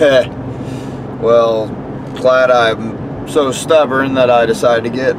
well, glad I'm so stubborn that I decided to get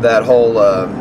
that whole um,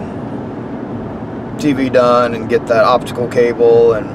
TV done and get that optical cable and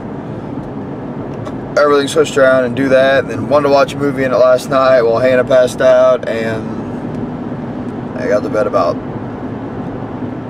everything switched around and do that. And then wanted to watch a movie in it last night while Hannah passed out and I got to bed about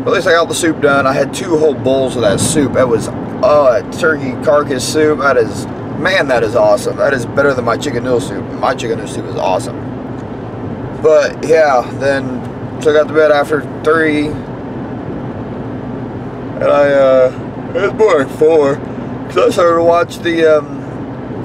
at least I got the soup done. I had two whole bowls of that soup. It was oh, a turkey carcass soup. That is man, that is awesome. That is better than my chicken noodle soup. My chicken noodle soup is awesome. But yeah, then took out the bed after three, and I uh, it was more like four because I started to watch the. Um,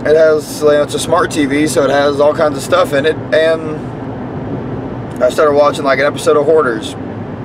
it has you know, it's a smart TV, so it has all kinds of stuff in it, and I started watching like an episode of Hoarders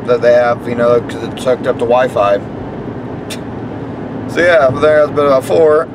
that they have, you know, because it's hooked up to Wi-Fi. So yeah, but then I was about four.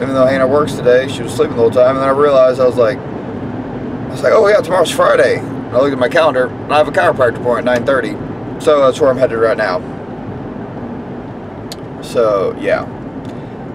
Even though Hannah works today, she was sleeping the whole time, and then I realized I was like, I was like, oh yeah, tomorrow's Friday. And I looked at my calendar, and I have a chiropractor appointment at 9:30. So that's where I'm headed right now. So yeah,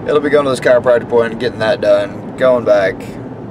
it'll be going to this chiropractor appointment, getting that done, going back,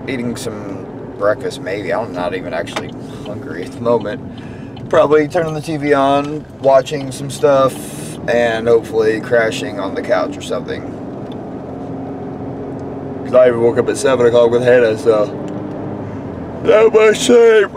eating some breakfast maybe. I'm not even actually hungry at the moment. Probably turning the TV on, watching some stuff, and hopefully crashing on the couch or something. I even woke up at seven o'clock with Hannah, so that much sleep.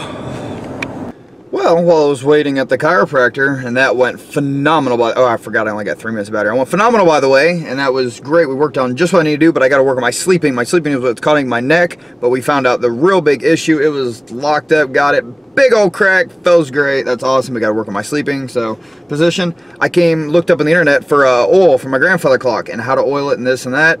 Well, while I was waiting at the chiropractor, and that went phenomenal. By oh, I forgot I only got three minutes of battery. I went phenomenal, by the way, and that was great. We worked on just what I need to do, but I got to work on my sleeping. My sleeping is what's cutting my neck, but we found out the real big issue. It was locked up. Got it. Big old crack. Feels great. That's awesome. We got to work on my sleeping. So position. I came, looked up on the internet for uh, oil for my grandfather clock and how to oil it and this and that.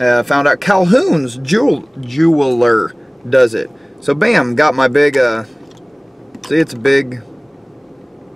Uh, found out Calhoun's jewel jeweler does it. So bam, got my big. Uh, see, it's a big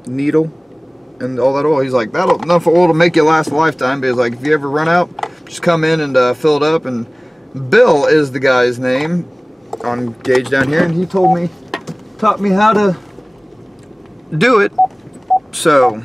needle and all that oil. He's like, that'll enough oil to make you last a lifetime. But he's like, if you ever run out, just come in and uh, fill it up. And Bill is the guy's name on gauge down here, and he told me, taught me how to do it. So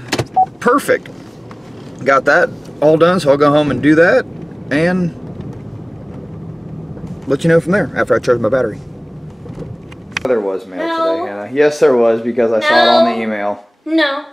perfect. Got that all done, so I'll go home and do that, and let you know from there after I charge my battery. There was mail No. today, Hannah. Yes, there was because I saw it on the email. No.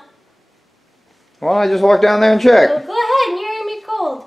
Why don't I just walk down there and check? Well, go ahead. You're gonna be cold.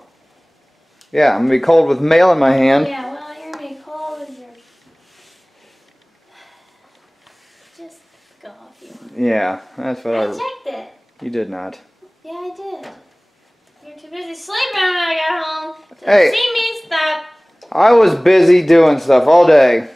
Yeah, I'm gonna be cold with mail in my hand. Yeah. Well, you're gonna be cold with your. Just go if you want. Yeah, that's what I I. checked it. You did not. Yeah, I did. You're too busy sleeping when I got home to Hey. see me stop. I was busy doing stuff all day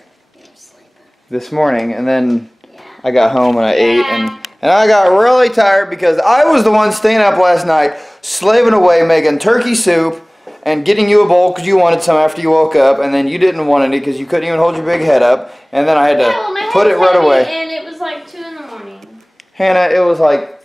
this morning, and then Yeah. I got home and I ate, and and I got really tired because I was the one staying up last night, slaving away, making turkey soup, and getting you a bowl because you wanted some after you woke up, and then you didn't want any because you couldn't even hold your big head up, and then I had to Yeah, well, put it right away. And it was like two in the morning. Hannah, it was like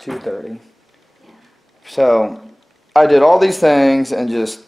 2.30. So, I did all these things and just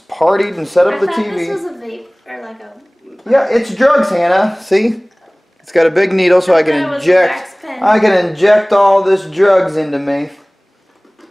partied and set up I the TV. this was a vape or like a. Yeah, it's drugs, Hannah. See? It's got a big needle so I I can thought it was a inject. I can inject all this drugs into me.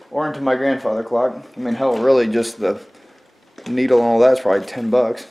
Or into my grandfather clock. I mean hell really just the needle and all that's probably ten bucks.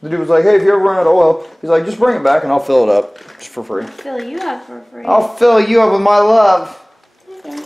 The dude was like, hey, if you ever run out of oil, he's like, just bring it back and I'll fill it up. Just for free. Fill you up for free. I'll fill you up with my love. Okay.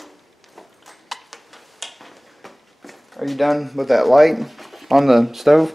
Are you done with that light on the stove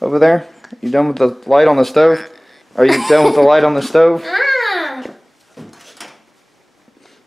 over there? You done with the light on the stove? Are you done with the light on the stove?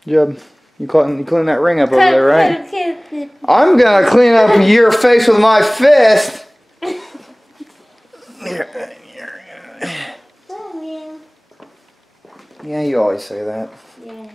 Jub, you clean, you clean that ring up over there, right? I'm gonna clean up your face with my fist. Yeah. Yeah, you always say that. Yeah.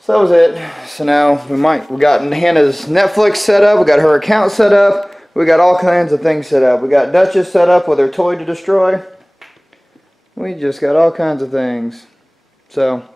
So that was it. So now we might we got Hannah's Netflix set up. We got her account set up. We got all kinds of things set up. We got Duchess set up with her toy to destroy. We just got all kinds of things. So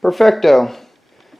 perfecto.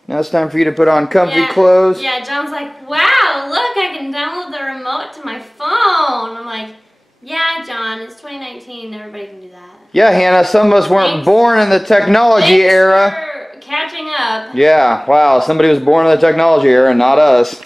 Now it's time for you to put on comfy yeah. clothes. Yeah, John's like, wow, look, I can download the remote to my phone. I'm like, yeah, John, it's 2019. Everybody can do that. Yeah, Hannah. Some of us weren't Thanks. born in the technology Thanks era. catching up. Yeah, wow, somebody was born in the technology era, not us.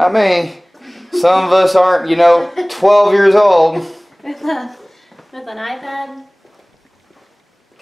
I mean, Some of us aren't, you know, 12 years old. with, a, with an iPad.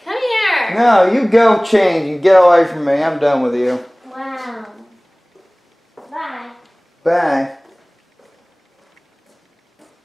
Come here. No, you go change and get away from me. I'm done with you. Wow. Bye. Bye.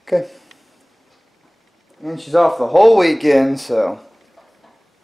Okay. And she's off the whole weekend, so.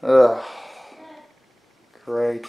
Ugh. Great.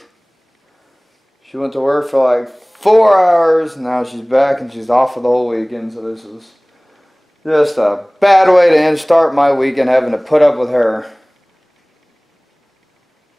She went to work for like four hours. Now she's back and she's off for the whole weekend. So this is just a bad way to end start my weekend having to put up with her.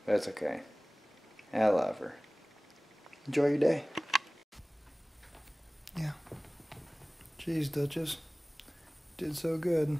That's okay. I love her. Enjoy your day. Yeah. Jeez, Duchess. Did so good.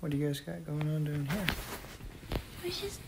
What do you guys got going on down here? We're just,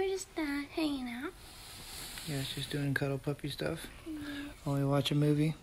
we're just uh, hanging out. Yeah, she's just doing cuddle puppy stuff? While we watch a movie?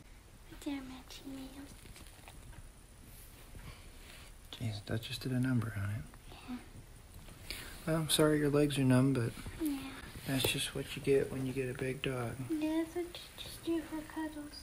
with our matching nails. Jeez, Duchess did a number on it. Yeah. Well, I'm sorry your legs are numb, but Yeah. that's just what you get when you get a big dog. Yeah, that's what you just do for cuddles.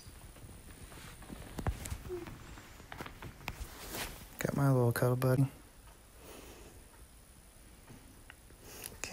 Got my little cuddle buddy.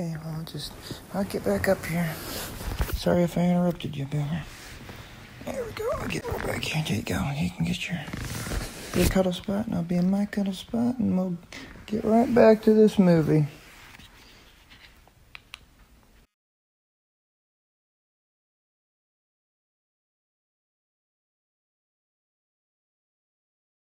Okay, well, I'll just, I'll get back up here. Sorry if I interrupted you, Bill. There we go. I'll get right back here. There you go. You can get your, your cuddle spot, and I'll be in my cuddle spot, and we'll get right back to this movie.